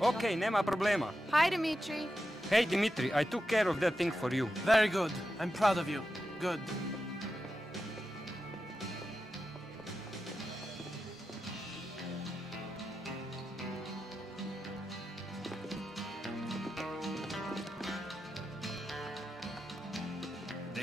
Okay, nema problema. Hi, Dimitri. Hey, Dimitri, I took care of that thing for you. Very good. I'm proud of you. Good.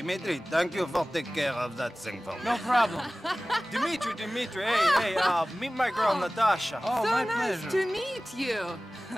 Dimitri, thank you for taking care of that thing for me. No problem. Dimitri, Dimitri, hey, hey, uh, meet my girl Natasha. Oh, so my nice pleasure. to meet you.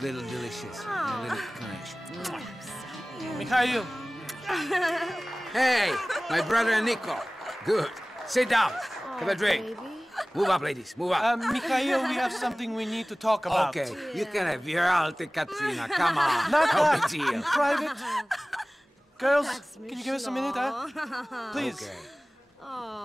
Little delicious. A little kind. Mikhail, Hey, my brother Niko. Good. Sit down. Have a drink. Move up, ladies. Move up. um, Mikhail, we have something we need to talk about. okay, you can have your alte Katrina. Come on. Not no that. big deal. In private. Girls, can you give us a minute, huh? Please. Okay.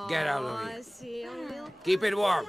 Get out of here. Keep it warm.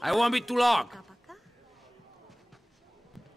I won't be too long.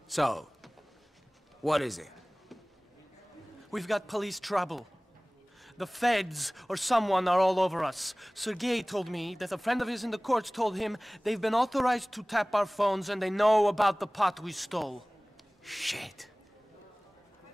So, what is it? We've got police trouble. The feds or someone are all over us. Sergei told me that a friend of his in the courts told him they've been authorized to tap our phones and they know about the pot we stole. Shit.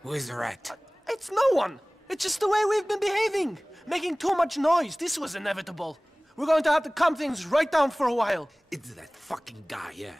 Who is the rat? Uh, it's no one. It's just the way we've been behaving. Making too much noise. This was inevitable. We're going to have to calm things right down for a while. It's that fucking guy, yeah.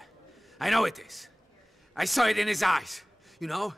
I know it is. I saw it in his eyes. You know?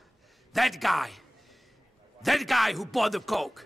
That guy. That guy who bought the coke.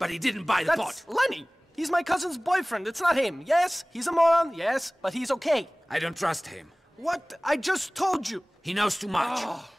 But he didn't buy the That's pot. Lenny. He's my cousin's boyfriend. It's not him. Yes, he's a moron. Yes, but he's okay. I don't trust him. What? I just told you. He knows too much. Ah.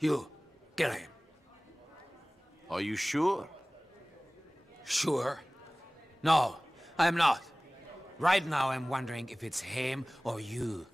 You, kill him. Are you sure? Sure. No, I'm not. Right now, I'm wondering if it's him or you.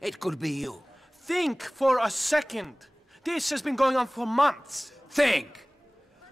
It could be you. Think for a second. This has been going on for months. Think!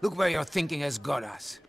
Look where your thinking has got us.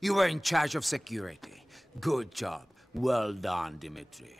You were in charge of security. Good job. Well done, Dimitri.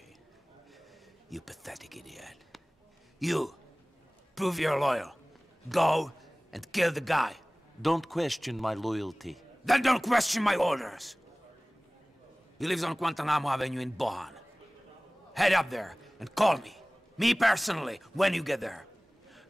You pathetic idiot. You, prove you're loyal. Go and kill the guy. Don't question my loyalty. Then don't question my orders. He lives on Guantanamo Avenue in Bohan. Head up there and call me. Me personally, when you get there.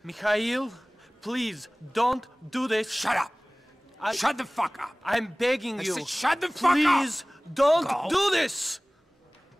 Mikhail, please don't do this. Shut up! I- Shut the fuck up! I'm begging I you. said shut the fuck up! Please don't Go. do this.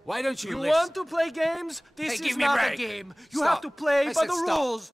Why don't you, You listen? want to play games? This Hey, is not a game. You Stop. have to play I by said the stop. rules.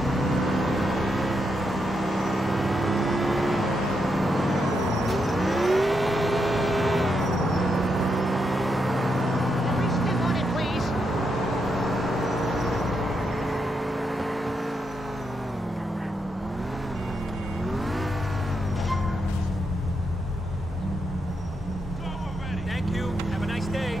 Thank you. Have a nice day.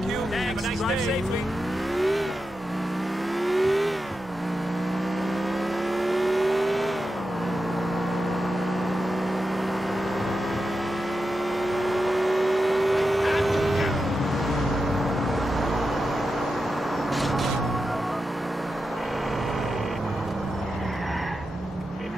Thank you. Have a nice Drive day. safely.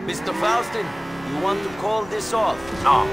Mr. Faustin, you want to call this off? No,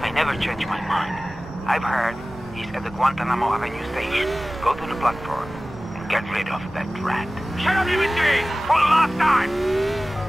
I never change my mind. I've heard he's at the Guantanamo Avenue station. Go to the platform and get rid of that rat. Shut up, Dimitri! For the last time!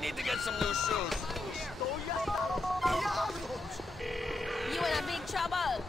Need to get some new shoes. You in a big trouble.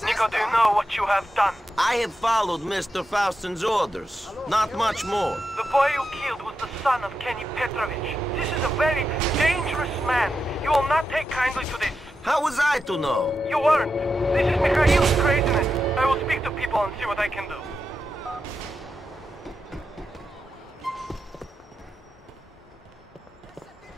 Niko, do you know what you have done? I have followed Mr. Faustin's orders. Not much more. The boy you killed was the son of Kenny Petrovic. This is a very dangerous man. You will not take kindly to this. How was I to know? You weren't. This is Mikhail's craziness. I will speak to people and see what I can do.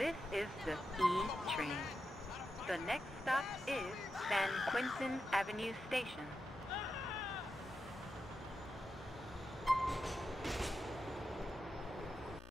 This is the E train. The next stop is San Quentin Avenue Station.